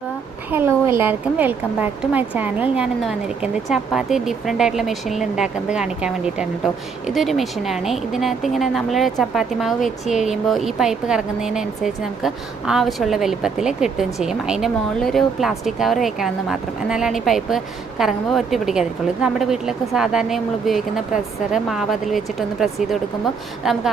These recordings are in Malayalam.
അപ്പോൾ ഹലോ എല്ലാവർക്കും welcome back to my channel ഞാൻ ഇന്ന് വന്നിരിക്കുന്നത് ചപ്പാത്തി ഡിഫറെന്റ് ആയിട്ടുള്ള മെഷീനിൽ ഉണ്ടാക്കുന്നത് കാണിക്കാൻ വേണ്ടിയിട്ടാണ് കേട്ടോ ഇതൊരു മെഷീനാണ് ഇതിനകത്ത് ഇങ്ങനെ നമ്മൾ ചപ്പാത്തി മാവ് വെച്ച് കഴിയുമ്പോൾ ഈ പൈപ്പ് കറങ്ങുന്നതിനനുസരിച്ച് നമുക്ക് ആവശ്യമുള്ള വലിപ്പത്തിൽ കിട്ടുകയും ചെയ്യും. അതിന്റെ മുകളിലൊരു പ്ലാസ്റ്റിക് കവർ വെക്കണമെന്ന് മാത്രം. എന്നാലാണ് ഈ പൈപ്പ് കറങ്ങുമ്പോൾ ഒറ്റ പിടിക്കാതിരിക്കുള്ളൂ. ഇത് നമ്മുടെ വീട്ടിലൊക്കെ സാധാരണ നമ്മൾ ഉപയോഗിക്കുന്ന പ്രസ്സർ മാവ് അതിൽ വെച്ചിട്ടൊന്ന് പ്രസ് ചെയ്ത് കൊടുക്കുമ്പോൾ നമുക്ക്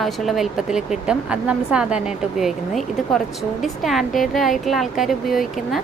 ആവശ്യമുള്ള വലിപ്പത്തിൽ കിട്ടും. അത് നമ്മൾ സാധാരണയായിട്ട് ഉപയോഗിക്കുന്നത്. ഇത് കുറച്ചുകൂടി സ്റ്റാൻഡേർഡ് ആയിട്ടുള്ള ആൾക്കാർ ഉപയോഗിക്കുന്ന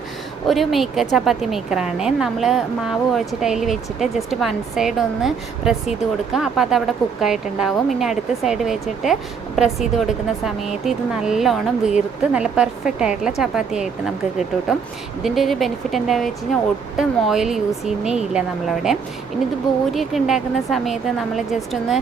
ഒരു മേക്കർ ചപ്പാത്തി മേക്കറാണ്. നമ്മൾ മാവ് കുഴച്ചിട്ട് അതിൽ വെച്ചിട്ട് ജസ്റ്റ് വൺ സൈഡ് ഒന്ന് പ്രസ് ചെയ്ത് കൊടുക്കുക. അപ്പോൾ അതവിടെ കുക്കായിട്ടുണ്ടാവും പിന്നെ അടുത്ത സൈഡ് വെച്ചിട്ട് പ്രസ് ചെയ്ത് കൊടുക്കുന്ന സമയത്ത് ഇത് നല്ലോണം വീർത്ത് നല്ല പെർഫെക്റ്റ് ആയിട്ടുള്ള ചപ്പാത്തി ആയിട്ട് നമുക്ക് കേട്ടോ. ഇതിന്റെ ഒരു ബെനിഫിറ്റ് എന്താണെന്ന് വെച്ച് കഴിഞ്ഞാൽ ഒട്ടും ഓയിൽ യൂസ് ചെയ്യുന്നേ ഇല്ല നമ്മളവിടെ. പിന്നെ ഇത് ബൂരിയൊക്കെ ഉണ്ടാക്കുന്ന സമയത്ത് നമ്മൾ ജസ്റ്റ് ഒന്ന്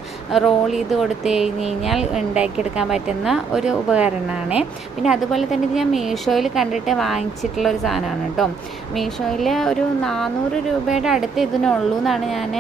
റോൾ ചെയ്ത് കൊടുത്തു കഴിഞ്ഞ് കഴിഞ്ഞാൽ ഉണ്ടാക്കിയെടുക്കാൻ പറ്റുന്ന ഒരു ഉപകരണമാണ്. പിന്നെ അതുപോലെ തന്നെ ഇത് ഞാൻ മീഷോയിൽ കണ്ടിട്ട് വാങ്ങിച്ചിട്ടുള്ള ഒരു സാധനമാണ് കേട്ടോ. മീഷോയിൽ ഒരു നാനൂറ് രൂപയുടെ അടുത്ത് ഇതിനുള്ളൂ എന്നാണ് ഞാൻ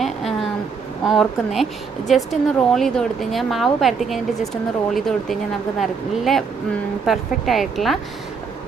ഓർക്കുന്നത് ജസ്റ്റ് ഒന്ന് റോൾ ചെയ്ത് കൊടുത്തു കഴിഞ്ഞാൽ മാവ് പരത്തി കഴിഞ്ഞിട്ട് ജസ്റ്റ് ഒന്ന് റോൾ ചെയ്ത് കൊടുത്തു കഴിഞ്ഞാൽ നമുക്ക് നല്ല പെർഫെക്റ്റ് ആയിട്ടുള്ള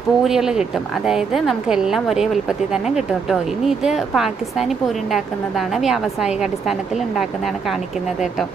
പൂരികൾ കിട്ടും. അതായത് നമുക്കെല്ലാം ഒരേ വലുപ്പത്തിൽ തന്നെ കിട്ടും കേട്ടോ. ഇനി ഇത് പാകിസ്ഥാനി പൂരി ഉണ്ടാക്കുന്നതാണ് വ്യാവസായിക അടിസ്ഥാനത്തിൽ ഉണ്ടാക്കുന്നതാണ് കാണിക്കുന്നത് കേട്ടോ.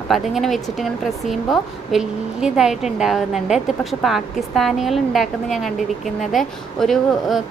അപ്പോൾ അതിങ്ങനെ വെച്ചിട്ട് ഇങ്ങനെ പ്രസ് ചെയ്യുമ്പോൾ വലിയതായിട്ട് ഉണ്ടാകുന്നുണ്ട് ഇത് പക്ഷേ പാകിസ്ഥാനികൾ ഉണ്ടാക്കുന്ന ഞാൻ കണ്ടിരിക്കുന്നത് ഒരു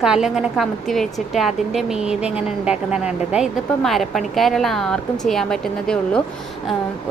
കലം ഇങ്ങനെ കമത്തി വെച്ചിട്ട് അതിന്റെ മീതെ ഇങ്ങനെ ഉണ്ടാക്കുന്നതാണ് കണ്ടത്. ഇതിപ്പോൾ മരപ്പണിക്കാരുള്ള ആർക്കും ചെയ്യാൻ പറ്റുന്നതേ ഉള്ളൂ.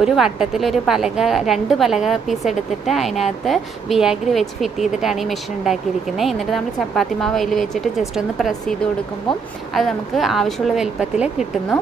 ഒരു വട്ടത്തിൽ ഒരു പലക രണ്ട് പലക പീസ് എടുത്തിട്ട് അതിനകത്ത് വിയാഗ്രി വെച്ച് ഫിറ്റ് ചെയ്തിട്ടാണ് ഈ മെഷീൻ ഉണ്ടാക്കിയിരിക്കുന്നത്. എന്നിട്ട് നമ്മൾ ചപ്പാത്തി മാവ് അതിൽ വെച്ചിട്ട് ജസ്റ്റ് ഒന്ന് പ്രസ് ചെയ്ത് കൊടുക്കുമ്പോൾ അത് നമുക്ക് ആവശ്യമുള്ള വലുപ്പത്തിൽ കിട്ടുന്നു.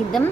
ഇതും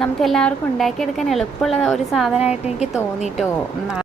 നമുക്ക് എല്ലാവർക്കും ഉണ്ടാക്കിയെടുക്കാൻ എളുപ്പമുള്ള ഒരു സാധനമായിട്ട് എനിക്ക് തോന്നിയിട്ടോ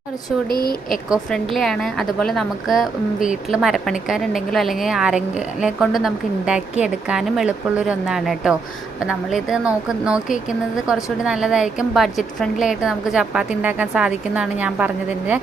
കുറച്ചുകൂടി എക്കോ ഫ്രണ്ട്ലി ആണ്. അതുപോലെ നമുക്ക് വീട്ടിൽ മരപ്പണിക്കാരുണ്ടെങ്കിലോ അല്ലെങ്കിൽ ആരെങ്കിലും കൊണ്ട് നമുക്ക് ഉണ്ടാക്കിയെടുക്കാനും എളുപ്പമുള്ളൊരു ഒന്നാണ് കേട്ടോ. അപ്പോൾ നമ്മളിത് നോക്ക് നോക്കി വയ്ക്കുന്നത് കുറച്ചുകൂടി നല്ലതായിരിക്കും. ബഡ്ജറ്റ് ഫ്രണ്ട്ലി ആയിട്ട് നമുക്ക് ചപ്പാത്തി ഉണ്ടാക്കാൻ സാധിക്കുന്നതാണ് ഞാൻ പറഞ്ഞതിന്റെ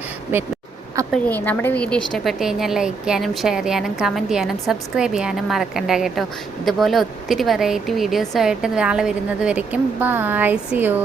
അപ്പോഴേ നമ്മുടെ വീഡിയോ ഇഷ്ടപ്പെട്ട് കഴിഞ്ഞാൽ ലൈക്ക് ചെയ്യാനും ഷെയർ ചെയ്യാനും കമന്റ് ചെയ്യാനും സബ്സ്ക്രൈബ് ചെയ്യാനും മറക്കണ്ട കേട്ടോ. ഇതുപോലെ ഒത്തിരി വെറൈറ്റി വീഡിയോസുമായിട്ട് നാളെ വരുന്നത് വരയ്ക്കും. ബായ് സിയോ